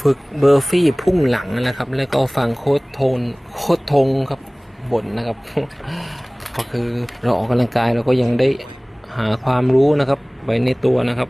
ฝึกเบอร์ฟี่พุ่งหลังนะครับ แล้วก็ฟังโค้ดโทนโค้ดทงครับบ่นนะครับ ก็คือเราออกกำลังกายเราก็ยังได้หาความรู้นะครับไว้ในตัวนะครับ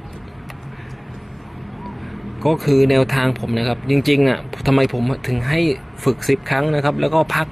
ก็คือแนวทางผมนะครับ จริงๆอะทำไมผมถึงให้ฝึก 10 ครั้งนะครับ แล้วก็พัก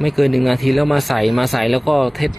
ไม่เกินหนึ่งนาทีแล้วมาใส่มาใส่แล้วก็เทส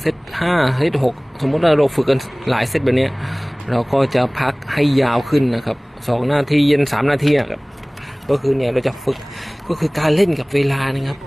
เซตห้าเซตหกสมมติว่าเราฝึกกันหลายเซตแบบนี้ เราก็จะพักให้ยาวขึ้นนะครับ สองนาทีเย็นสามนาทีอะครับก็คือเนี่ยเราจะฝึกก็คือการเล่นกับเวลานะครับ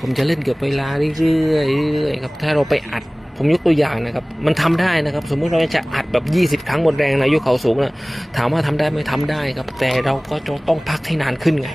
ผมจะเล่นกับเวลาเรื่อยๆเรื่อยครับถ้าเราไปอัดผมยกตัวอย่างนะครับ มันทำได้นะครับ สมมุติเราจะอัดแบบ 20 ครั้งหมดแรงนะยกเขาสูงนะถามว่าทำได้ไหมทำได้ครับ แต่เราก็จะต้องพักให้นานขึ้นไง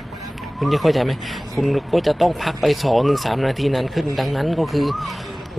คุณจะเข้าใจไหมคุณก็จะต้องพักไป2อถึงสนาทีนานขึ้น ดังนั้นก็คือ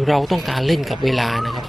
เราต้องการเล่นกับเวลานะครับ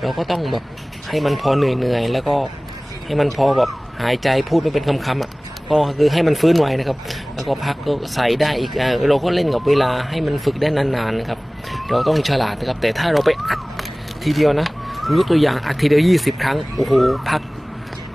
เราก็ต้องแบบให้มันพอเหนื่อยๆแล้วก็ให้มันพอแบบ หายใจพูดไม่เป็นคำๆอะก็คือให้มันฟื้นไวนะครับ แล้วก็พักก็ใส่ได้อีกเราก็เล่นกับเวลาให้มันฝึกได้นานๆนะครับ เราต้องฉลาดนะครับ แต่ถ้าเราไปอัดทีเดียวนะยกตัวอย่างอัดทีเดียวยี่สิบครั้งโอ้โหพัก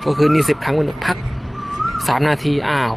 ก็คือนี่สิบครั้งมันพักสามนาทีอ้าว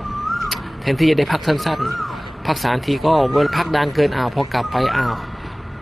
แทนที่จะได้พักสั้นๆพักสามนาทีก็เวลาพักดานเกินอ้าวพอกลับไปอ้าว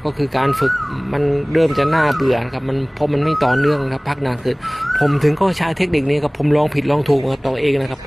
ก็คือการฝึกมันเริ่มจะน่าเบื่อนะครับมันเพราะมันไม่ต่อเนื่องนะครับพักนานเกินผมถึงก็ใช้เทคนิคนี้ครับผมลองผิดลองถูกมาตัวเองนะครับ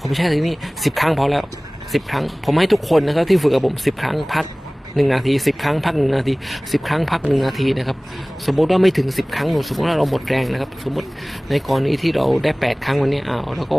ผมใช้เทคนิคนี้สิบครั้งพอแล้วสิบครั้ง ผมให้ทุกคนนะครับที่ฝึกกับผมสิบครั้งพักหนึ่งนาทีสิบครั้งพักหนึ่งนาทีสิบครั้งพักหนึ่งนาทีนะครับสมมติว่าไม่ถึงสิบครั้งสมมติว่าเราหมดแรงนะครับ สมมติในกรณีที่เราได้แปดครั้งวันนี้อ้าวแล้วก็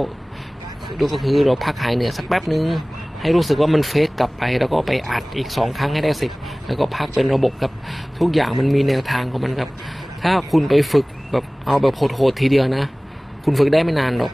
ดูก็คือเราพักหายเหนื่อยสักแป๊บหนึ่ง ให้รู้สึกว่ามันเฟสกลับไป แล้วก็ไปอัดอีกสองครั้งให้ได้สิบแล้วก็พักเป็นระบบครับ ทุกอย่างมันมีแนวทางของมันครับ ถ้าคุณไปฝึกแบบเอาแบบโหดๆทีเดียวนะ คุณฝึกได้ไม่นานหรอก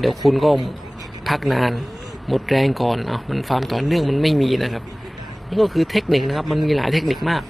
เดี๋ยวคุณก็พักนาน หมดแรงก่อนเอามันความต่อเนื่องมันไม่มีนะครับนี่ก็คือเทคนิคนะครับ มันมีหลายเทคนิคมาก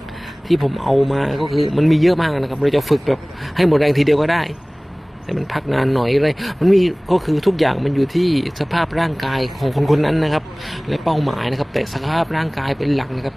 ที่ผมเอามาก็คือมันมีเยอะมากนะครับ เราจะฝึกแบบให้หมดแรงทีเดียวก็ได้ ให้มันพักนานหน่อยอะไร มันมีก็คือทุกอย่างมันอยู่ที่สภาพร่างกายของคนคนนั้นนะครับ และเป้าหมายนะครับ แต่สภาพร่างกายเป็นหลักนะครับ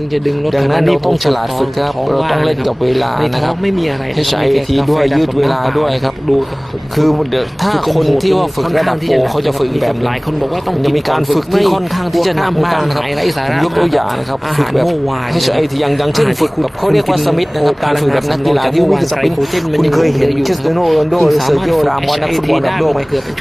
ซึ่งจะดึงลดดังนั้นนี่ต้องฉลาดฝึกครับท้เราต้องเล่นกับเวลาในนะคท้รัอบงไม่มีอะไรนะ HIIT ด้วยยืดเวลาด้วยครับดูกับผมคือเดี๋ยวถ้าคนที่ว่าฝึกระดับโปรเขาจะฝึกแบบหลายคนบอกว่าต้องมันจะมีการฝึกที่ค่อนข้างที่จะหนักมากนะครับไร้สาผมระยกตัวอย่างนะครับอาฝึหากรแบบเมื่อวาน HIIT อย่างอย่างเช่นฝึกแบบเขาเรียกว่าสมิธนะครับการฝึกแบบนักกีฬาที่วิ่งสปรินต์คุณเคยเห็นคริสเตียโนโรนลโดหรือเซอร์จิโอรามอนนักฟุตบอลระดับโลกไหม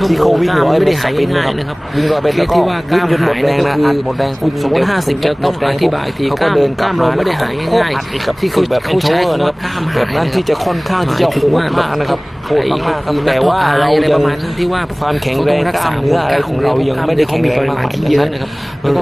ที่เขาวิ่งร้อยเมตรสปรินต์นะครับวิ่งร้อยเมตรแล้วก็วิ่งจนหมดแรงนะอัดหมดแรงสมมติห้าสิบจะหมดแรงอธิบายทีเขาก็เดินกลับกล้ามมาเราไม่ได้หายง่ายๆที่ที่เขาเขาแบบเขาใช้ introvert คำนะคว่ารับกล้ามหายแบบนั้นที่จะค่อนข้างที่จะโหดมากนะครับโหดมากๆครับแต่ว่าเราอะไรยัปงระมาณนั้นที่ว่าความแข็งแรงกล้ามเนื้ออะไรของเรายังไม่ได้แข็งแรงมากที่เยอะนะครับ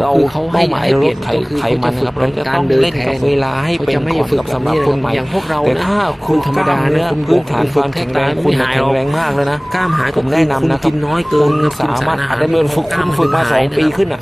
เราเป้าหมายเราลดไขไขมันนะครับเราจะต้องเล่นกับเวลาให้เป็นก่อนกับสำหรับคนใหม่อย่างพวกเราแต่ถ้าคุณธรรมดาเนี่ยพื้นฐานความแข็งแรงคุณแข็งแรงมากแล้วนะกล้ามหายผมแนะนำนะครับกินน้อยเกินคุณสามารถอาจจะเดินฝึกคุณฝึกมาสองปีขึ้นอะ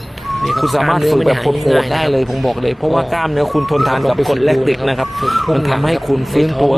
คุณสามารถฝึกแบบโหดๆได้เลยผมบอกเลย เพราะว่ากล้ามเนื้อคุณทนทานกับกรดแลคติกนะครับมันทำให้คุณฟื้นตัว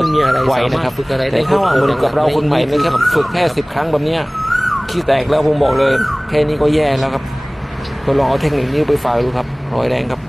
ไวนะครับแต่ถ้าว่าเหมือนกับเราคนใหม่นะครับฝึกแค่สิบครั้งแบบเนี้ยขี้แตกแล้วผมบอกเลย แค่นี้ก็แย่แล้วครับก็ลองเอาเทคนิคนี้ไปฝากดูครับร้อยแรงครับ